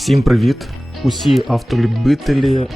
Всім привіт! Усі автолюбителі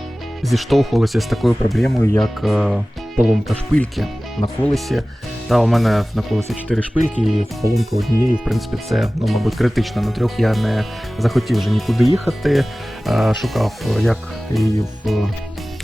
зіштовхувалися з такою проблемою, як е, поломка шпильки на колесі. Та у мене на колесі 4 шпильки, і поломка однієї, в принципі, це, ну, мабуть, критично. На трьох я не захотів вже нікуди їхати. Е, Шукав, як її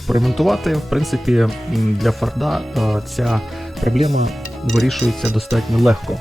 поремонтувати. В принципі, для Форда е, ця проблема вирішується достатньо легко.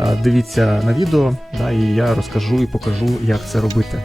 Е, Дивіться на відео, да, і я розкажу і покажу, як це робити.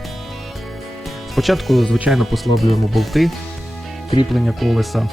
Спочатку, звичайно, послаблюємо болти кріплення колеса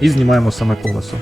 і знімаємо саме колесо.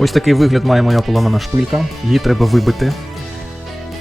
Ось такий вигляд має моя поламана шпилька. Її треба вибити.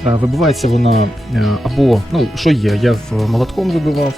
Е, Вибивається вона е, або, ну, що є, я в молотком вибивав.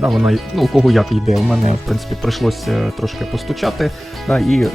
Да, вона, ну, у кого як йде. У мене, в принципі, прийшлося трошки постучати. Да, і е,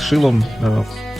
шилом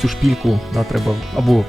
цю шпільку да, треба або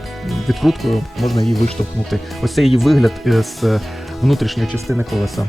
відкруткою можна її виштовхнути. Ось це її вигляд з внутрішньої частини колеса.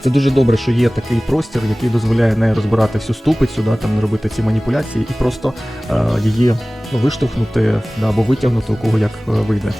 Це дуже добре, що є такий простір, який дозволяє не розбирати всю ступицю, да, там не робити ці маніпуляції і просто е, її ну, виштовхнути да, або витягнути у кого як е, вийде.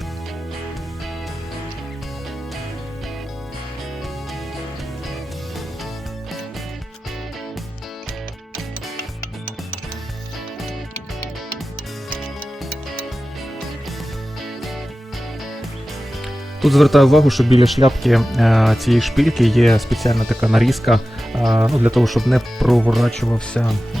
Тут звертаю увагу, що біля шляпки е, цієї шпильки є спеціальна така нарізка, е, ну, для того, щоб не проворачувався, е,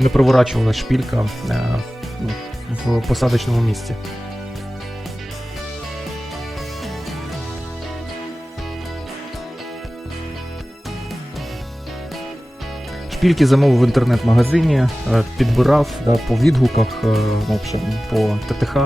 не проворачувалася шпилька ну, в посадочному місці. Шпільки замовив в інтернет-магазині, підбирав да, по відгуках, по ТТХ.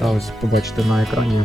Та ось побачите на екрані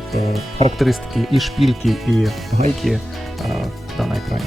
характеристики і шпільки, і гайки та на екрані.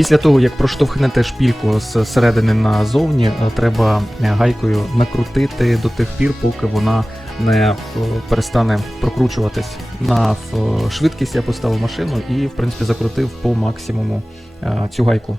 Після того, як проштовхнете шпільку з середини назовні, е, треба е, гайкою накрутити до тих пір, поки вона не е, перестане прокручуватись. На швидкість я поставив машину і, в принципі, закрутив по максимуму цю гайку.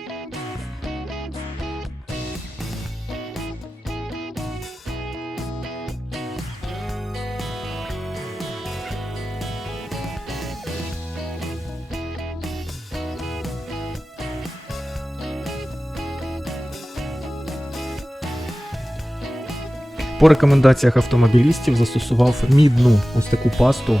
По рекомендаціях автомобілістів застосував мідну ось таку пасту,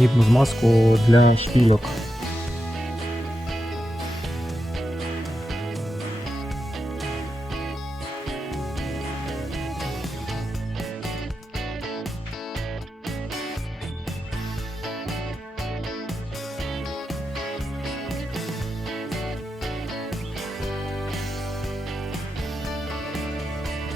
мідну змазку для шпілок